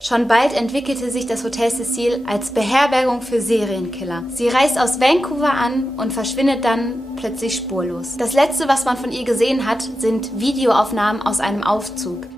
Schon bald entwickelte sich das Hotel Cecil als Beherbergung für Serienkiller. Sie reist aus Vancouver an und verschwindet dann plötzlich spurlos. Das letzte, was man von ihr gesehen hat, sind Videoaufnahmen aus einem Aufzug.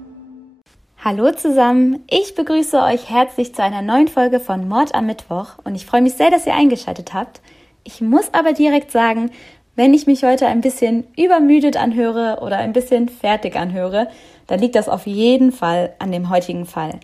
Hallo zusammen, ich begrüße euch herzlich zu einer neuen Folge von Mord am Mittwoch und ich freue mich sehr, dass ihr eingeschaltet habt. Ich muss aber direkt sagen, wenn ich mich heute ein bisschen übermüdet anhöre oder ein bisschen fertig anhöre, dann liegt das auf jeden Fall an dem heutigen Fall.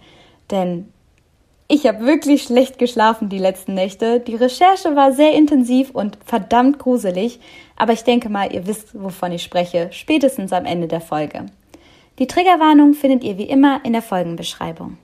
Denn ich habe wirklich schlecht geschlafen die letzten Nächte. Die Recherche war sehr intensiv und verdammt gruselig, aber ich denke mal, ihr wisst, wovon ich spreche, spätestens am Ende der Folge. Die Triggerwarnung findet ihr wie immer in der Folgenbeschreibung.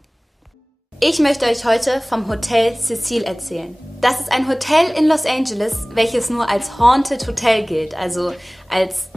Ich möchte euch heute vom Hotel Cecil erzählen. Das ist ein Hotel in Los Angeles, welches nur als Haunted Hotel gilt, also als,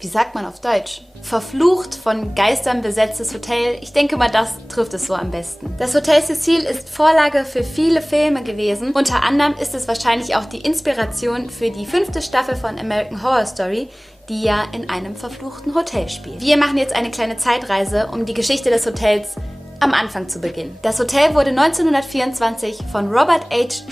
wie sagt man auf Deutsch? verflucht, von Geistern besetztes Hotel. Ich denke mal, das trifft es so am besten. Das Hotel Cecil ist Vorlage für viele Filme gewesen. Unter anderem ist es wahrscheinlich auch die Inspiration für die fünfte Staffel von American Horror Story, die ja in einem verfluchten Hotel spielt. Wir machen jetzt eine kleine Zeitreise, um die Geschichte des Hotels am Anfang zu beginnen. Das Hotel wurde 1924 von Robert H.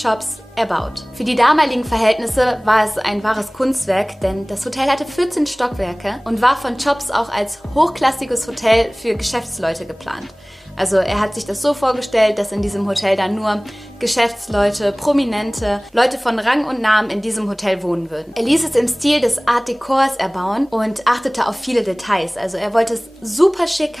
Chops erbaut. Für die damaligen Verhältnisse war es ein wahres Kunstwerk, denn das Hotel hatte 14 Stockwerke und war von Chops auch als hochklassiges Hotel für Geschäftsleute geplant. Also er hat sich das so vorgestellt, dass in diesem Hotel dann nur Geschäftsleute, Prominente, Leute von Rang und Namen in diesem Hotel wohnen würden. Er ließ es im Stil des Art Decors erbauen und achtete auf viele Details. Also er wollte es super schick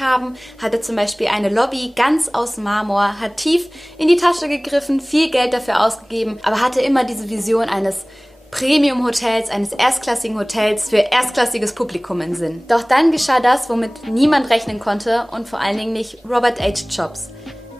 haben, hatte zum Beispiel eine Lobby ganz aus Marmor, hat tief in die Tasche gegriffen, viel Geld dafür ausgegeben, aber hatte immer diese Vision eines Premium-Hotels, eines erstklassigen Hotels für erstklassiges Publikum in Sinn. Doch dann geschah das, womit niemand rechnen konnte und vor allen Dingen nicht Robert H. Jobs.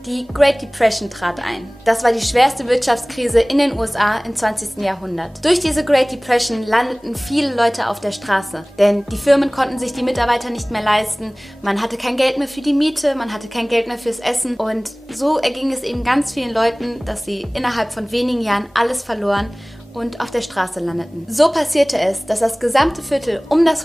Die Great Depression trat ein. Das war die schwerste Wirtschaftskrise in den USA im 20. Jahrhundert. Durch diese Great Depression landeten viele Leute auf der Straße, denn die Firmen konnten sich die Mitarbeiter nicht mehr leisten, man hatte kein Geld mehr für die Miete, man hatte kein Geld mehr fürs Essen und so erging es eben ganz vielen Leuten, dass sie innerhalb von wenigen Jahren alles verloren und auf der Straße landeten. So passierte es, dass das gesamte Viertel um das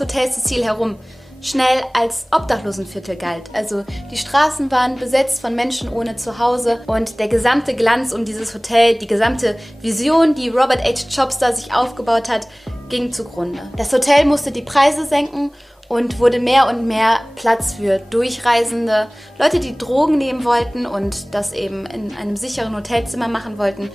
Hotel Cecil herum schnell als Obdachlosenviertel galt. Also die Straßen waren besetzt von Menschen ohne Zuhause und der gesamte Glanz um dieses Hotel, die gesamte Vision, die Robert H. Da sich aufgebaut hat, ging zugrunde. Das Hotel musste die Preise senken und wurde mehr und mehr Platz für Durchreisende, Leute, die Drogen nehmen wollten und das eben in einem sicheren Hotelzimmer machen wollten,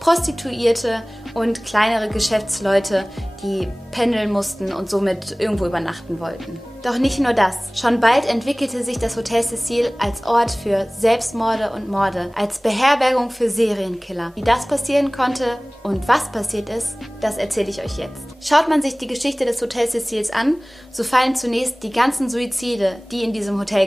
Prostituierte und kleinere Geschäftsleute, die pendeln mussten und somit irgendwo übernachten wollten. Doch nicht nur das. Schon bald entwickelte sich das Hotel Cecil als Ort für Selbstmorde und Morde, als Beherbergung für Serienkiller. Wie das passieren konnte und was passiert ist, das erzähle ich euch jetzt. Schaut man sich die Geschichte des Hotel Cecils an, so fallen zunächst die ganzen Suizide, die in diesem Hotel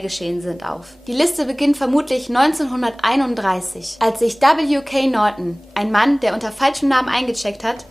geschehen sind, auf. Die Liste beginnt vermutlich 1931, als sich W.K. Norton, ein Mann, der unter falschem Namen eingecheckt hat,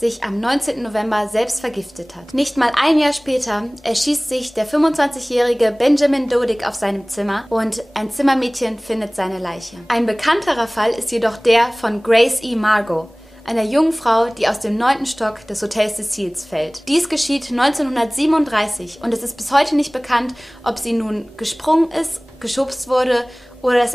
sich am 19. November selbst vergiftet hat. Nicht mal ein Jahr später erschießt sich der 25-jährige Benjamin Dodig auf seinem Zimmer und ein Zimmermädchen findet seine Leiche. Ein bekannterer Fall ist jedoch der von Grace E. Margot, einer jungen Frau, die aus dem neunten Stock des Hotels Cecils fällt. Dies geschieht 1937 und es ist bis heute nicht bekannt, ob sie nun gesprungen ist, geschubst wurde oder es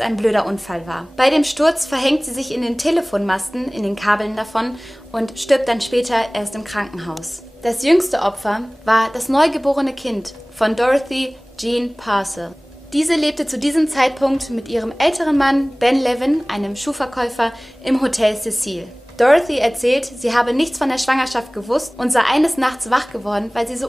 ein blöder Unfall war. Bei dem Sturz verhängt sie sich in den Telefonmasten, in den Kabeln davon und stirbt dann später erst im Krankenhaus. Das jüngste Opfer war das neugeborene Kind von Dorothy Jean Parcel. Diese lebte zu diesem Zeitpunkt mit ihrem älteren Mann Ben Levin, einem Schuhverkäufer, im Hotel Cecil. Dorothy erzählt, sie habe nichts von der Schwangerschaft gewusst und sei eines Nachts wach geworden, weil sie so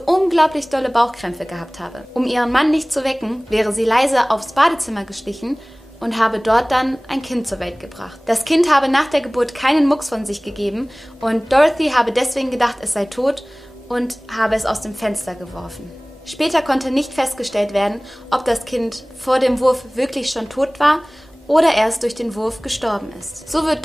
unglaublich dolle Bauchkrämpfe gehabt habe. Um ihren Mann nicht zu wecken, wäre sie leise aufs Badezimmer gestichen und habe dort dann ein Kind zur Welt gebracht. Das Kind habe nach der Geburt keinen Mucks von sich gegeben und Dorothy habe deswegen gedacht, es sei tot und habe es aus dem Fenster geworfen. Später konnte nicht festgestellt werden, ob das Kind vor dem Wurf wirklich schon tot war oder erst durch den Wurf gestorben ist. So wird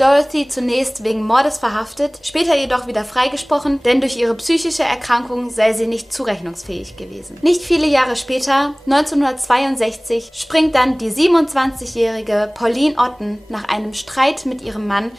Dorothy zunächst wegen Mordes verhaftet, später jedoch wieder freigesprochen, denn durch ihre psychische Erkrankung sei sie nicht zurechnungsfähig gewesen. Nicht viele Jahre später, 1962, springt dann die 27-jährige Pauline Otten nach einem Streit mit ihrem Mann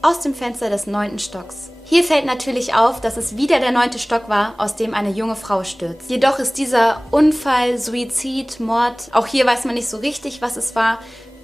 aus dem Fenster des neunten Stocks. Hier fällt natürlich auf, dass es wieder der neunte Stock war, aus dem eine junge Frau stürzt. Jedoch ist dieser Unfall, Suizid, Mord, auch hier weiß man nicht so richtig, was es war,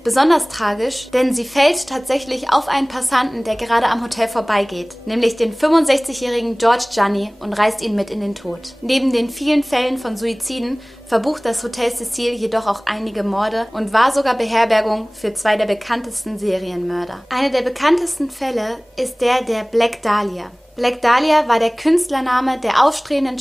Besonders tragisch, denn sie fällt tatsächlich auf einen Passanten, der gerade am Hotel vorbeigeht, nämlich den 65-jährigen George Gianni und reißt ihn mit in den Tod. Neben den vielen Fällen von Suiziden verbucht das Hotel Cecil jedoch auch einige Morde und war sogar Beherbergung für zwei der bekanntesten Serienmörder. Einer der bekanntesten Fälle ist der der Black Dahlia. Black Dahlia war der Künstlername der aufstrebenden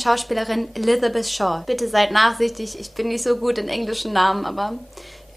Schauspielerin Elizabeth Shaw. Bitte seid nachsichtig, ich bin nicht so gut in englischen Namen, aber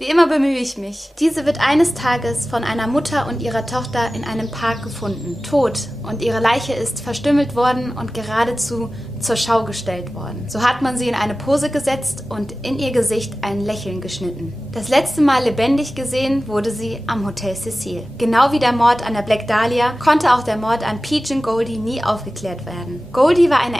wie immer bemühe ich mich. Diese wird eines Tages von einer Mutter und ihrer Tochter in einem Park gefunden, tot, und ihre Leiche ist verstümmelt worden und geradezu zur Schau gestellt worden. So hat man sie in eine Pose gesetzt und in ihr Gesicht ein Lächeln geschnitten. Das letzte Mal lebendig gesehen wurde sie am Hotel Cecil. Genau wie der Mord an der Black Dahlia konnte auch der Mord an Pigeon Goldie nie aufgeklärt werden. Goldie war eine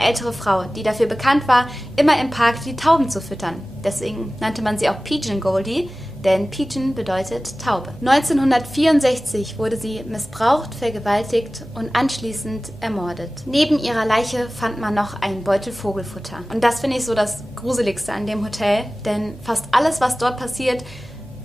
ältere Frau, die dafür bekannt war, immer im Park die Tauben zu füttern. Deswegen nannte man sie auch Pigeon Goldie, denn Pigeon bedeutet Taube. 1964 wurde sie missbraucht, vergewaltigt und anschließend ermordet. Neben ihrer Leiche fand man noch einen Beutel Vogelfutter. Und das finde ich so das Gruseligste an dem Hotel, denn fast alles, was dort passiert,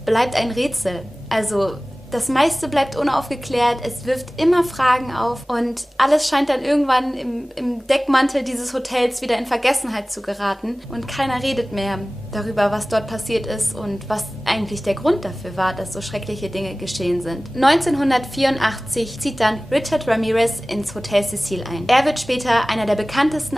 bleibt ein Rätsel. Also das meiste bleibt unaufgeklärt, es wirft immer Fragen auf und alles scheint dann irgendwann im, im, Deckmantel dieses Hotels wieder in Vergessenheit zu geraten und keiner redet mehr darüber, was dort passiert ist und was eigentlich der Grund dafür war, dass so schreckliche Dinge geschehen sind. 1984 zieht dann Richard Ramirez ins Hotel Cecil ein. Er wird später einer der bekanntesten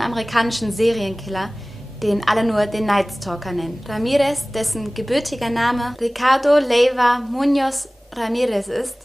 amerikanischen Serienkiller, den alle nur den Night Stalker nennen. Ramirez, dessen gebürtiger Name Ricardo Leiva Munoz Ramirez ist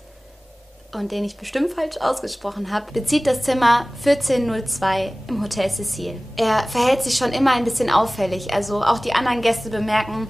und den ich bestimmt falsch ausgesprochen habe, bezieht das Zimmer 1402 im Hotel Cecil. Er verhält sich schon immer ein bisschen auffällig, also auch die anderen Gäste bemerken,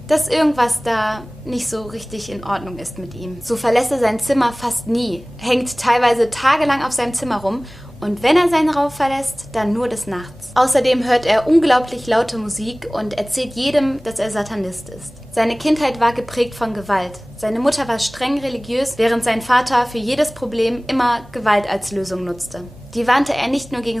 dass irgendwas da nicht so richtig in Ordnung ist mit ihm. So verlässt er sein Zimmer fast nie, hängt teilweise tagelang auf seinem Zimmer rum und wenn er seinen Raum verlässt, dann nur des Nachts. Außerdem hört er unglaublich laute Musik und erzählt jedem, dass er Satanist ist. Seine Kindheit war geprägt von Gewalt. Seine Mutter war streng religiös, während sein Vater für jedes Problem immer Gewalt als Lösung nutzte. Die wandte er nicht nur gegen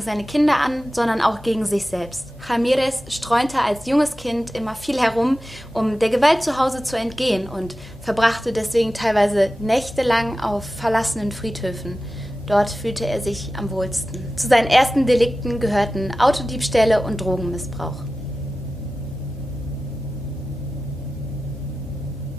seine Kinder an, sondern auch gegen sich selbst. Ramirez streunte als junges Kind immer viel herum, um der Gewalt zu Hause zu entgehen und verbrachte deswegen teilweise nächtelang auf verlassenen Friedhöfen. Dort fühlte er sich am wohlsten. Zu seinen ersten Delikten gehörten Autodiebstähle und Drogenmissbrauch.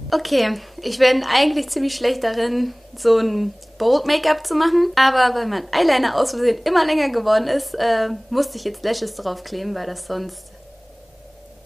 Okay, ich bin eigentlich ziemlich schlecht darin, so ein Bold-Make-up zu machen. Aber weil mein Eyeliner aus Versehen immer länger geworden ist, äh, musste ich jetzt Lashes drauf kleben, weil das sonst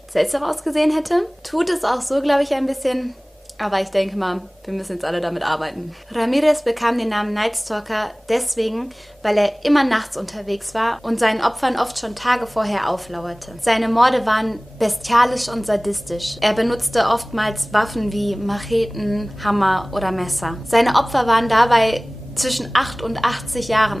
seltsam ausgesehen hätte. Tut es auch so, glaube ich, ein bisschen. Aber ich denke mal, wir müssen jetzt alle damit arbeiten. Ramirez bekam den Namen Night Stalker deswegen, weil er immer nachts unterwegs war und seinen Opfern oft schon Tage vorher auflauerte. Seine Morde waren bestialisch und sadistisch. Er benutzte oftmals Waffen wie Macheten, Hammer oder Messer. Seine Opfer waren dabei zwischen 8 und 80 Jahren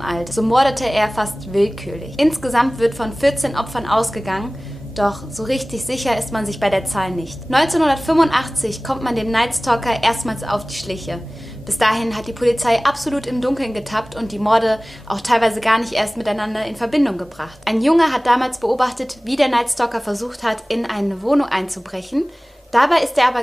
alt. So mordete er fast willkürlich. Insgesamt wird von 14 Opfern ausgegangen doch so richtig sicher ist man sich bei der Zahl nicht. 1985 kommt man dem Nightstalker erstmals auf die Schliche. Bis dahin hat die Polizei absolut im Dunkeln getappt und die Morde auch teilweise gar nicht erst miteinander in Verbindung gebracht. Ein Junge hat damals beobachtet, wie der Nightstalker versucht hat, in eine Wohnung einzubrechen, Dabei ist er aber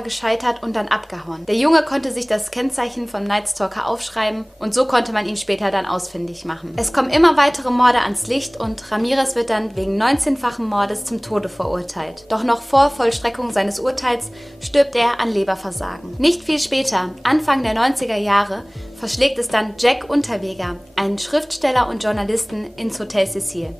gescheitert und dann abgehauen. Der Junge konnte sich das Kennzeichen vom Nightstalker aufschreiben und so konnte man ihn später dann ausfindig machen. Es kommen immer weitere Morde ans Licht und Ramirez wird dann wegen 19-fachen Mordes zum Tode verurteilt. Doch noch vor Vollstreckung seines Urteils stirbt er an Leberversagen. Nicht viel später, Anfang der 90er Jahre, verschlägt es dann Jack Unterweger, einen Schriftsteller und Journalisten, ins Hotel Cecil.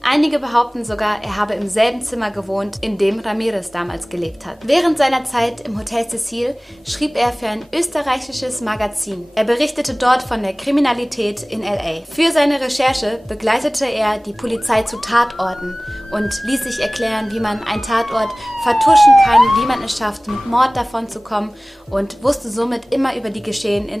Einige behaupten sogar, er habe im selben Zimmer gewohnt, in dem Ramirez damals gelebt hat. Während seiner Zeit im Hotel Cecil schrieb er für ein österreichisches Magazin. Er berichtete dort von der Kriminalität in LA. Für seine Recherche begleitete er die Polizei zu Tatorten und ließ sich erklären, wie man einen Tatort vertuschen kann, wie man es schafft, mit Mord davon zu kommen und wusste somit immer über die Geschehen in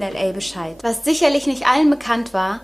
LA Bescheid. Was sicherlich nicht allen bekannt war,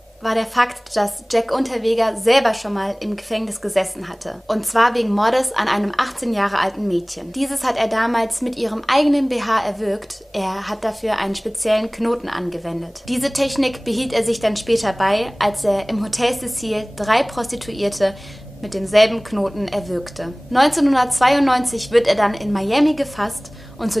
war der Fakt, dass Jack Unterweger selber schon mal im Gefängnis gesessen hatte. Und zwar wegen Mordes an einem 18 Jahre alten Mädchen. Dieses hat er damals mit ihrem eigenen BH erwürgt. Er hat dafür einen speziellen Knoten angewendet. Diese Technik behielt er sich dann später bei, als er im Hotel Cecil drei Prostituierte mit demselben Knoten erwürgte. 1992 wird er dann in Miami gefasst und zu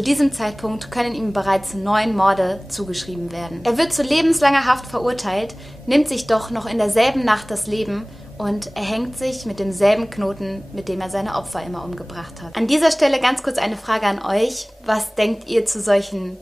diesem Zeitpunkt können ihm bereits neun Morde zugeschrieben werden. Er wird zu lebenslanger Haft verurteilt, nimmt sich doch noch in derselben Nacht das Leben und er hängt sich mit demselben Knoten, mit dem er seine Opfer immer umgebracht hat. An dieser Stelle ganz kurz eine Frage an euch. Was denkt ihr zu solchen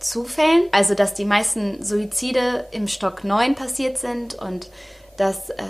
Zufällen? Also, dass die meisten Suizide im Stock 9 passiert sind und dass äh,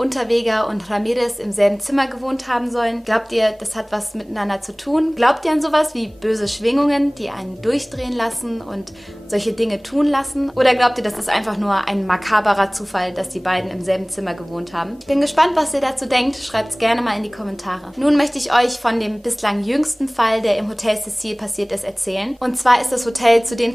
Unterweger und Ramirez im selben Zimmer gewohnt haben sollen. Glaubt ihr, das hat was miteinander zu tun? Glaubt ihr an sowas wie böse Schwingungen, die einen durchdrehen lassen und solche Dinge tun lassen? Oder glaubt ihr, das ist einfach nur ein makaberer Zufall, dass die beiden im selben Zimmer gewohnt haben? Ich bin gespannt, was ihr dazu denkt. Schreibt es gerne mal in die Kommentare. Nun möchte ich euch von dem bislang jüngsten Fall, der im Hotel Cecil passiert ist, erzählen. Und zwar ist das Hotel zu dem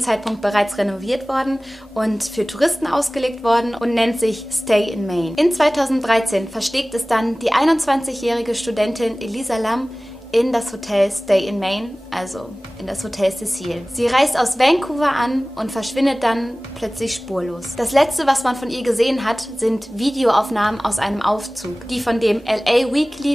Zeitpunkt bereits renoviert worden und für Touristen ausgelegt worden und nennt sich Stay in Maine. In 2003 2013 versteckt es dann die 21-jährige Studentin Elisa Lam in das Hotel Stay in Maine, also in das Hotel Cecil. Sie reist aus Vancouver an und verschwindet dann plötzlich spurlos. Das letzte, was man von ihr gesehen hat, sind Videoaufnahmen aus einem Aufzug, die von dem LA Weekly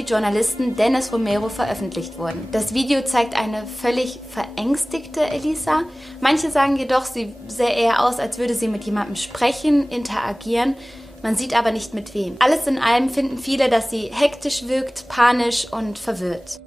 Journalisten Dennis Romero veröffentlicht wurden. Das Video zeigt eine völlig verängstigte Elisa. Manche sagen jedoch, sie sähe eher aus, als würde sie mit jemandem sprechen, interagieren man sieht aber nicht mit wem. Alles in allem finden viele, dass sie hektisch wirkt, panisch und verwirrt.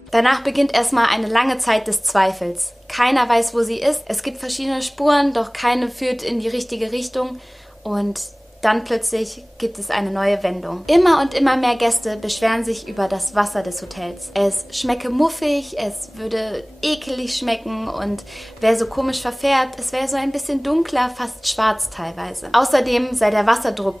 Danach beginnt erstmal eine lange Zeit des Zweifels. Keiner weiß, wo sie ist. Es gibt verschiedene Spuren, doch keine führt in die richtige Richtung. Und dann plötzlich gibt es eine neue Wendung. Immer und immer mehr Gäste beschweren sich über das Wasser des Hotels. Es schmecke muffig, es würde ekelig schmecken und wäre so komisch verfärbt. Es wäre so ein bisschen dunkler, fast schwarz teilweise. Außerdem sei der Wasserdruck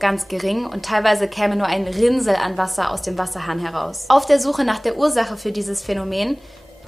ganz gering und teilweise käme nur ein Rinsel an Wasser aus dem Wasserhahn heraus. Auf der Suche nach der Ursache für dieses Phänomen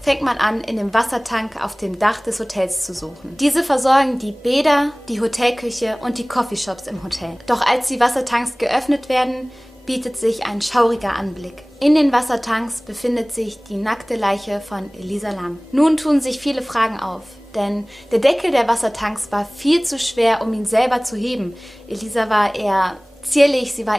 fängt man an, in dem Wassertank auf dem Dach des Hotels zu suchen. Diese versorgen die Bäder, die Hotelküche und die Coffeeshops im Hotel. Doch als die Wassertanks geöffnet werden, bietet sich ein schauriger Anblick. In den Wassertanks befindet sich die nackte Leiche von Elisa Lam. Nun tun sich viele Fragen auf, denn der Deckel der Wassertanks war viel zu schwer, um ihn selber zu heben. Elisa war eher zierlich, sie war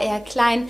eher klein,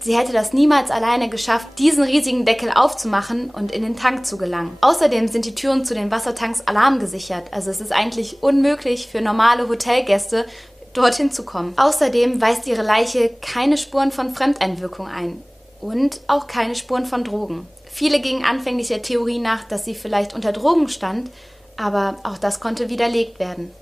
Sie hätte das niemals alleine geschafft, diesen riesigen Deckel aufzumachen und in den Tank zu gelangen. Außerdem sind die Türen zu den Wassertanks alarmgesichert, also es ist eigentlich unmöglich für normale Hotelgäste dorthin zu kommen. Außerdem weist ihre Leiche keine Spuren von Fremdeinwirkung ein und auch keine Spuren von Drogen. Viele gingen anfänglich der Theorie nach, dass sie vielleicht unter Drogen stand, aber auch das konnte widerlegt werden.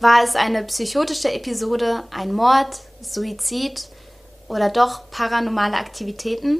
War es eine psychotische Episode, ein Mord, Suizid oder doch paranormale Aktivitäten.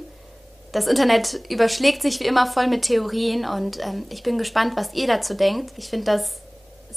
Das Internet überschlägt sich wie immer voll mit Theorien und ähm, ich bin gespannt, was ihr dazu denkt. Ich finde das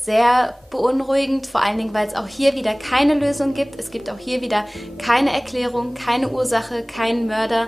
sehr beunruhigend, vor allen Dingen, weil es auch hier wieder keine Lösung gibt. Es gibt auch hier wieder keine Erklärung, keine Ursache, keinen Mörder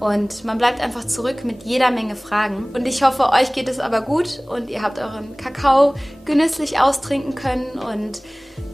und man bleibt einfach zurück mit jeder Menge Fragen. Und ich hoffe, euch geht es aber gut und ihr habt euren Kakao genüsslich austrinken können und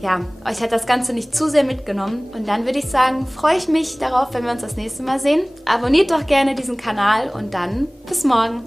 ja, euch hat das Ganze nicht zu sehr mitgenommen. Und dann würde ich sagen, freue ich mich darauf, wenn wir uns das nächste Mal sehen. Abonniert doch gerne diesen Kanal und dann bis morgen.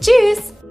Tschüss!